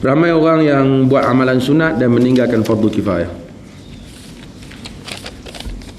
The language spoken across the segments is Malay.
Ramai orang yang buat amalan sunat dan meninggalkan fardu kifayah.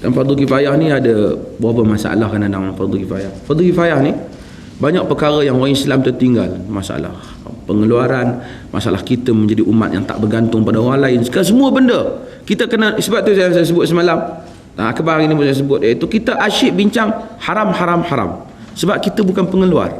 Dan fardu kifayah ni ada beberapa masalah kan dalam fardu kifayah. Fardu kifayah ni banyak perkara yang orang Islam tertinggal. Masalah pengeluaran masalah kita menjadi umat yang tak bergantung pada orang lain. Segala semua benda. Kita kena sebab tu saya, saya sebut semalam. Nah, akhbar ini pun saya sebut iaitu kita asyik bincang haram haram haram. Sebab kita bukan pengeluar.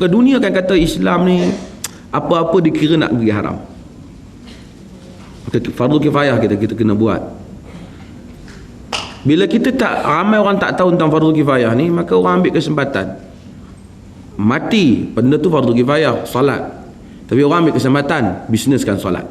Bukan dunia kan kata Islam ni apa-apa dikira nak pergi haram. Fardu kifayah kita kita kena buat. Bila kita tak ramai orang tak tahu tentang fardu kifayah ni maka orang ambil kesempatan. Mati benda tu fardu kifayah solat. Tapi orang ambil kesempatan bisneskan solat.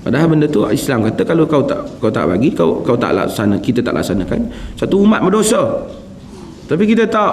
Padahal benda tu Islam kata kalau kau tak kau tak bagi kau kau tak laksana kita tak laksanakan satu umat berdosa. Tapi kita tak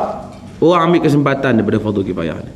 orang ambil kesempatan daripada fardu kifayah ni